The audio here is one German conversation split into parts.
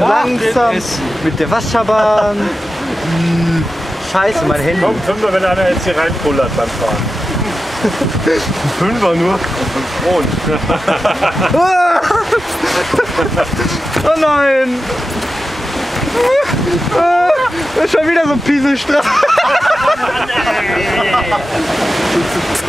langsam mit der Wasserbahn. Hm, Scheiße, mein Handy. Komm, Fünfer, wenn einer jetzt hier reinpullert beim Fahren. Fünfer nur? Und. Oh nein! Das ist schon wieder so ein Pieselstrahl.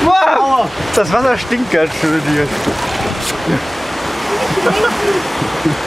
wow, das Wasser stinkt ganz schön hier.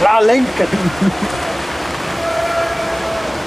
Klar lenken.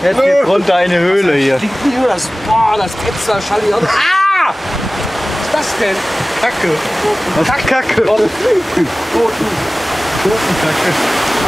Jetzt geht's runter in eine Höhle hier. Das, boah, das da Schalli. Ah! Was ist das denn? Kacke. Was ist Kacke? Aber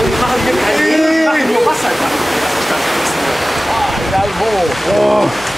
wir machen hier kein machen nur Wasser. Das ist das Ätzende. Ah, egal wo.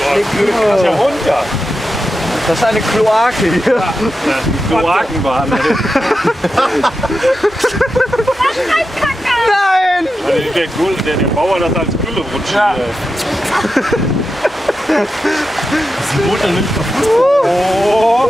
Das ist ja runter. Das ist eine Kloake hier. Kloakenbahn. Nein! Also der, Gull, der, der Bauer das als Gülle rutscht. Ja. Dann nicht kaputt. Oh.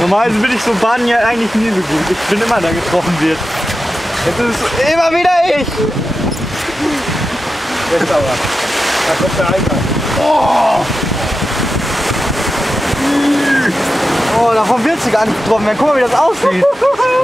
Normalerweise bin ich so baden ja eigentlich nie so gut. Ich bin immer da getroffen wird. Jetzt ist es immer wieder ich. Jetzt aber. Da kommt der Eingang. Oh, davon wird sie gar nicht getroffen werden. Guck mal, wie das aussieht.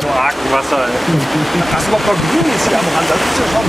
Kloakenwasser. ey. Das ist überhaupt noch grün ist hier am Rand. Das ist ja schon.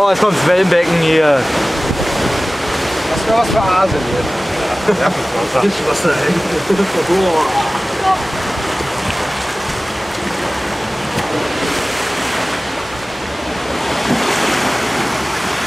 Oh, jetzt kommt das Wellenbecken hier. Das wäre was für Asien hier. Fischwasser, ey. Boah.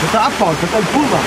Wird er abbauen, wird ein Pulver.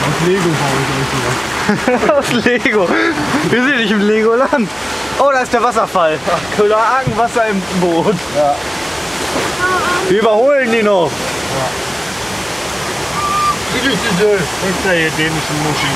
Aus Lego baue ich euch Aus Lego. Wir sind nicht im Legoland. Oh, da ist der Wasserfall. Ach, Kloakenwasser im Boot. Ja. Wir überholen die noch. Hinter hier dänischen Muschi.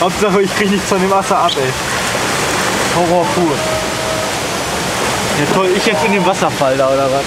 Hauptsache, ich krieg nichts von dem Wasser ab, ey. Horror pur. Ja toll, ich jetzt in den Wasserfall da, oder was?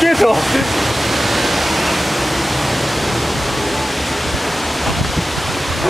Geht doch!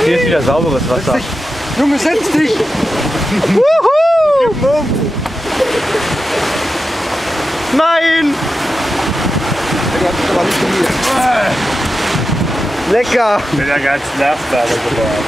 Hier ist wieder sauberes Wasser. Junge, setz dich! Wuhu! Nein! Lecker! Ich bin ja ganz nass da geworden.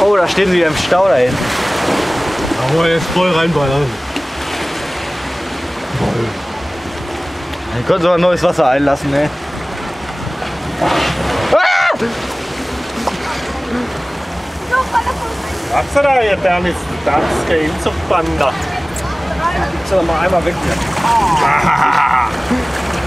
Oh, da stehen sie wieder im Stau da hinten. Aber jetzt voll reinballern. Wir können sogar neues Wasser einlassen, ne? Was ist da hier, Bernis? Danske Inzuchtbanda. Gibt's ja mal einmal weg hier.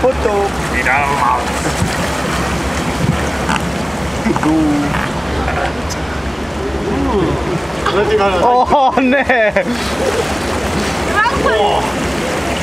Foto! Wieder raus. Oh, ne!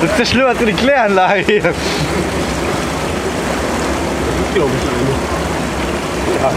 Das ist ja schlimmer als die Kläranlage hier. Glaube ich eigentlich. Ja.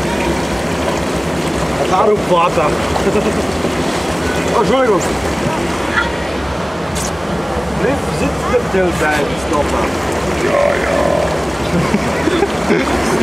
Du Vater. Oh, Entschuldigung. Lift sitzt sein, Stopper.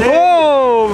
Oh!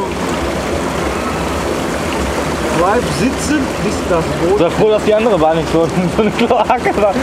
Bleib sitzen, bis das Boot. Sei froh, dass die andere Bahn nicht so, so eine Kloake war.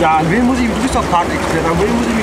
Ja, an wen muss ich, du bist doch Parkexperte, an wen muss ich?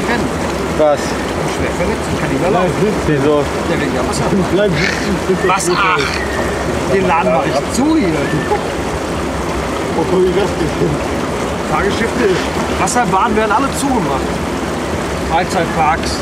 Was? Schwer verletzt, ich kann nicht mehr laufen. Wieso? Der wegen der Wasser. Bleib sitzen. Was? Ach, den Laden mache ich zu hier. Obwohl ich das. Fahrgeschäfte, Wasserbahnen werden alle zugemacht. Freizeitparks.